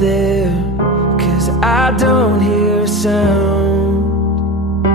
there Cause I don't hear a sound.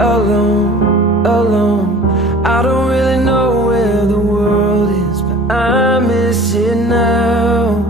Alone, alone. I don't really know where the world is But I miss it now.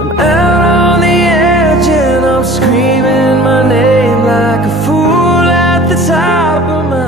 I'm out on the edge and I'm screaming my name Like a fool at the top of my